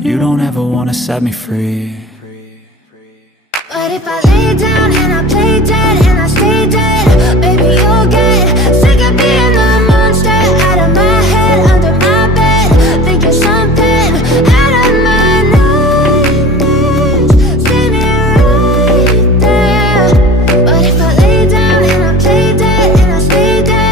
You don't ever wanna set me free. But if I lay down and I play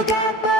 And will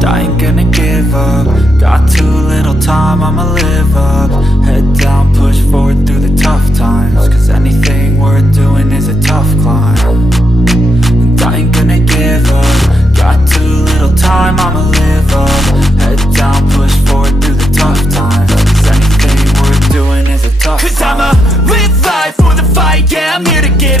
I ain't gonna give up. Got too little time, I'ma live up. Head down, push forward through the tough times. Cause anything worth doing is a tough climb. And I ain't gonna give up. Got too little time, I'ma live up. Head down, push forward through the tough times. Cause anything worth doing is a tough Cause climb. I'ma live life for the fight, yeah, I'm here to get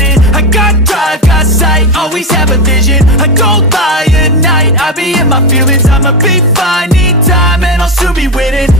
it. I got drive, got sight, always have a vision. I go by at night, I be in my feelings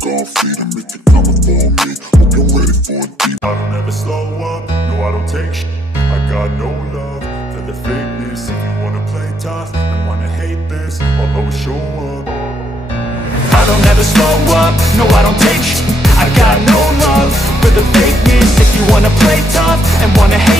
then you know I'm gon' feed 'em If you're coming for me. Hope you're ready for. I don't ever slow up, no I don't take sh I got no love for the fakeness If you wanna play tough and wanna hate this I'll always show up I don't ever slow up, no I don't take sh I got no love for the fakeness If you wanna play tough and wanna hate